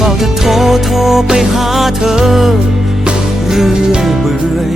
ฝ้าจะโทรโทรไปหาเธอ เรื่อยเบื่อย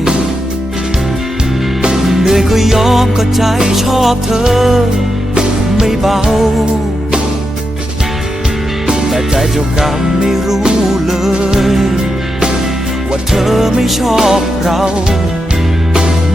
เหนื่อยก็ยอมก็ใจชอบเธอ ไม่เบา แต่ใจเจ้ากรรมไม่รู้เลย ว่าเธอไม่ชอบเรา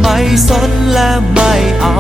ไม่สนและไม่เอา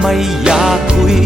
ไม่อยากคุย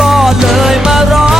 ก็เลยมาร้อง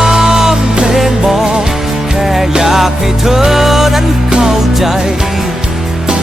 ากให้เธอนั้นเข้าใจ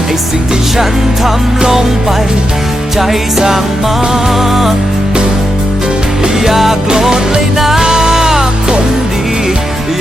ไอ้สิ่งที่ฉันทำลงไป ใจสั่งมา อย่าโกรธเลยนะ คนดี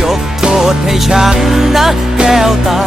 ยกโทษให้ฉันนะแก้วตา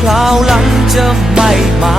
คราวหลังจะไม่มา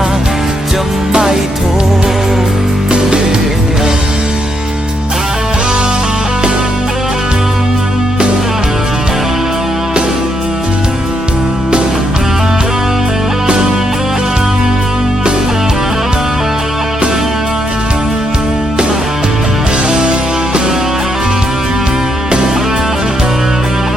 จะ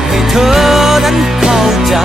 ากให้เธอนั้นเข้าใจ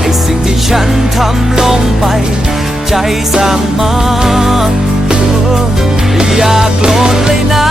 ไอ้สิ่งที่ฉันทำลงไป ใจสั่งมาอออย่าโกรธเลยนะ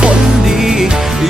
คนดี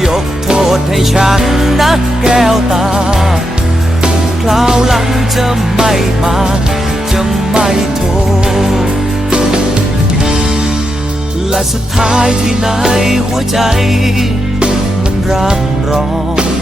ยกโทษให้ฉันนะแก้วตา คราวหลังจะไม่มา จะไม่โทษ และสุดท้ายที่ไหนหัวใจ มันรับรอง